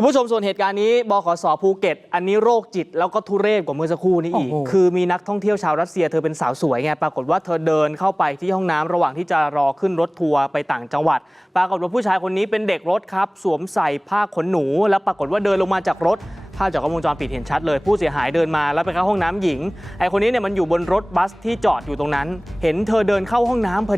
คุณผู้ชมส่วนเหตุการณ์นี้บขสภูเก็ต อันนี้โรคจิตแล้วก็ทุเรศกว่าเมื่อสักครู่นี้อีกโอ้โหคือมีนักท่องเที่ยวชาวรัสเซียเธอเป็นสาวสวยไงปรากฏว่าเธอเดินเข้าไปที่ห้องน้ำระหว่างที่จะรอขึ้นรถทัวร์ไปต่างจังหวัด ปรากฏว่าผู้ชายคนนี้เป็นเด็กรถครับ สวมใส่ผ้าขนหนู แล้วปรากฏว่าเดินลงมาจากรถภาพจากกล้องวงจรปิดเห็นชัดเลย ผู้เสียหายเดินมาแล้วไปเข้าห้องน้ำหญิง ไอคนนี้เนี่ยมันอยู่บนรถบัสที่จอดอยู่ตรงนั้น เห็นเธอเดินเข้าห้องน้ำพอ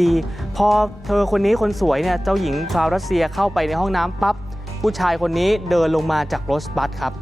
ดี พอเธอคนนี้คนสวยเนี่ยเจ้าหญิงชาวรัสเซียเข้าไปในห้องน้ำปั๊บ ผู้ชายคนนี้เดินลงมาจากรถบัสครับ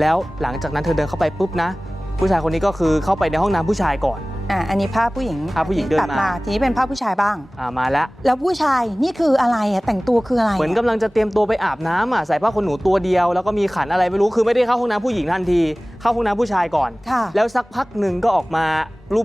แล้วหลังจากนั้นเธอเดินเข้าไปปุ๊บนะ ผู้ชายคนนี้ก็คือเข้าไปในห้องน้ำผู้ชายก่อน อะอันนี้ภาพผู้หญิงภาพผู้หญิงเดินตัดมา ทีนี้เป็นภาพผู้ชายบ้าง อ่ามาแล้วแล้วผู้ชายนี่คืออะไรอะแต่งตัวคืออะไรเหมือนกำลังจะเตรียมตัวไปอาบน้ำอะใส่ผ้าขนหนูตัวเดียว แล้วก็มีขันอะไรไม่รู้คือไม่ได้เข้าห้องน้ำผู้หญิงทันที เข้าห้องน้ำผู้ชายก่อน ค่ะ แล้วสักพักหนึ่งก็ออกมา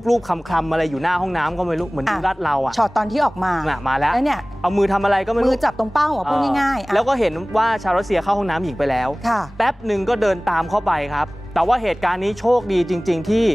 รูปๆคำๆอะไรอยู่หน้าห้องน้ำก็ไม่รู้เหมือนดูอะ ลาดเราอะช็อตตอนที่ออกมาน่ะมาแล้ว แล้วเนี่ยเอามือทำอะไรก็ไม่มืรู้อจับตรงเป้าอะพูดง่ายๆอะแล้วก็เห็นว่าชาวรัสเซียเข้าห้องน้ำหญิงไปแล้ว ค่ะ แป๊บหนึ่งก็เดินตามเข้าไปครับ แต่ว่าเหตุการณ์นี้โชคดีจริง ๆ ที่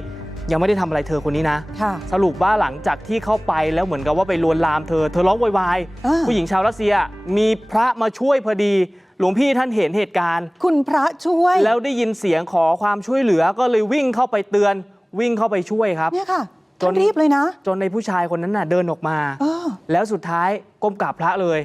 ยังไม่ได้ทำอะไรเธอคนนี้นะค่ะสรุปว่าหลังจากที่เข้าไปแล้วเหมือนกับว่าไปลวนลามเธอ เธอร้องโวยวายอ่าผู้หญิงชาวรัสเซียมีพระมาช่วยพอดี หลวงพี่ท่านเห็นเหตุการณ์ คุณพระช่วย แล้วได้ยินเสียงขอความช่วยเหลือก็เลยวิ่งเข้าไปเตือน วิ่งเข้าไปช่วยครับเนี่ยค่ะจนท่านรีบเลยนะ จนในผู้ชายคนนั้นน่ะเดินออกมาเออแล้วสุดท้ายก้มกราบพระเลย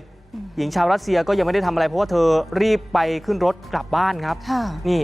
หญิงชาวรัสเซียก็ยังไม่ได้ทำอะไรเพราะว่าเธอรีบไปขึ้นรถกลับบ้านครับค่ะนี่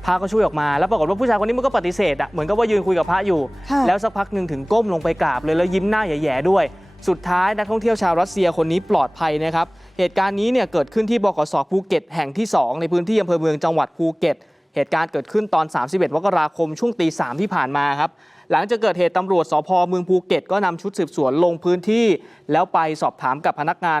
พระก็ช่วยออกมาแล้วปรากฏว่าผู้ชายคนนี้มันก็ปฏิเสธอะเหมือนกับว่ายืนคุยกับพระอยู่ค่ะแล้วสักพักหนึ่งถึงก้มลงไปกราบเลยแล้วยิ้มหน้าแย่ๆด้วย สุดท้ายนักท่องเที่ยวชาวรัสเซียคนนี้ปลอดภัยนะครับเหตุการณ์นี้เนี่ยเกิดขึ้นที่บกสภูเก็ตแห่งที่ 2 ในพื้นที่อำเภอเมืองจังหวัดภูเก็ต เหตุการณ์เกิดขึ้นตอน 31มกราคมช่วงตีสามที่ผ่านมาครับหลังจากเกิดเหตุตำรวจสพเมืองภูเก็ต ก็นำชุดสืบสวนลงพื้นที่ แล้วไปสอบถามกับพนักงาน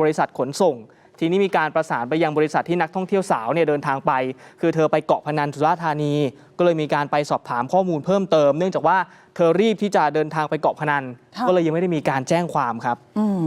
บริษัทขนส่ง ทีนี้มีการประสานไปยังบริษัทที่นักท่องเที่ยวสาวเนี่ยเดินทางไป คือเธอไปเกาะพะนันสุราษฎร์ธานี ก็เลยมีการไปสอบถามข้อมูลเพิ่มเติม เนื่องจากว่าเธอรีบที่จะเดินทางไปเกาะพะนัน ค่ะ ก็เลยยังไม่ได้มีการแจ้งความครับ อืม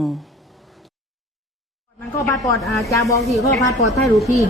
มันก็พาสปอร์ตอ่าจาบอกที่เขาพาสปอร์ตให้รูปพี่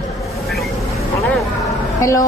ฮัลโหล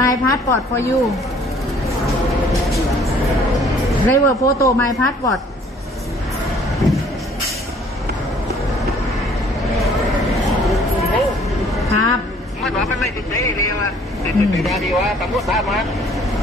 my passport for you driver photo my passport ครับไม่บอกมันไม่ติดใจเลยว่าติดใจดีว่าตำรวจตามมา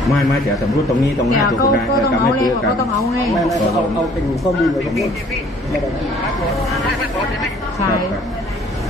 ไม่ไม่เดี๋ยวตำรวจตรงนี้ตรงหเดี๋น้ายวถูกก็ได้ก็ต้องเอาเลยก็ต้องเอาไงเอาเอาเป็นข้อมูลเลยครับพี่พี่ให้ไม่สอนใช่ไหมใช่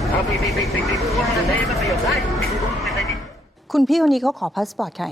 เอาพี่พี่พี่พี่พี่พูดว่ามันได้มันประโยชน์ได้พี่พูดว่ามันได้ดีคุณพี่คนนี้เขาขอพาสปอร์ตใคร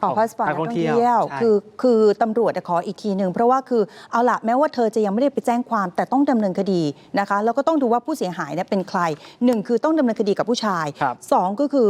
ขอพาสปอร์ตนักท่องเที่ยวใช่คือคือตำรวจจะขออีกทีหนึ่งเพราะว่าคือเอาละแม้ว่าเธอจะยังไม่ได้ไปแจ้งความแต่ต้องดำเนินคดีนะคะแล้วก็ต้องดูว่าผู้เสียหายเนี่ยเป็นใครหนึ่งคือต้องดำเนินคดีกับผู้ชายครับสองก็คือ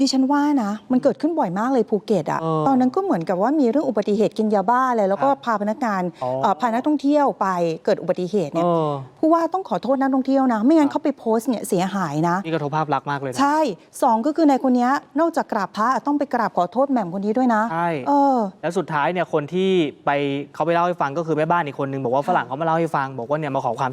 ดิฉันว่านะ มันเกิดขึ้นบ่อยมากเลยภูเก็ตอะเออตอนนั้นก็เหมือนกับว่ามีเรื่องอุบัติเหตุกินยาบ้าเลยแล้วก็ครับพาพนักงานอ๋อ เอ่อพานักท่องเที่ยวไปเกิดอุบัติเหตุเนี่ยเออผู้ว่าต้องขอโทษนักท่องเที่ยวนะ ไม่งั้นเขาไปโพสต์เนี่ยเสียหายนะ นี่กระทบภาพลักษณ์มากเลยนะ ใช่สองก็คือในคนเนี้ยนอกจากกราบพระต้องไปกราบขอโทษแหม่มคนนี้ด้วยนะใช่ เออ แล้วสุดท้ายเนี่ยคนที่ไปเขาไปเล่าให้ฟังก็คือแม่บ้านอีกคนนึงบอกว่าฝรั่งเขามาเล่าให้ฟังบอกว่าเนี่ยมาขอความ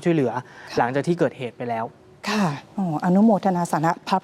ช่วยเหลือ หลังจากที่เกิดเหตุไปแล้ว ค่ะอ๋ออนุโมทนาสานะพระ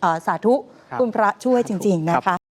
เอ่อสาธุครับ คุณพระช่วยจริงๆนะคะ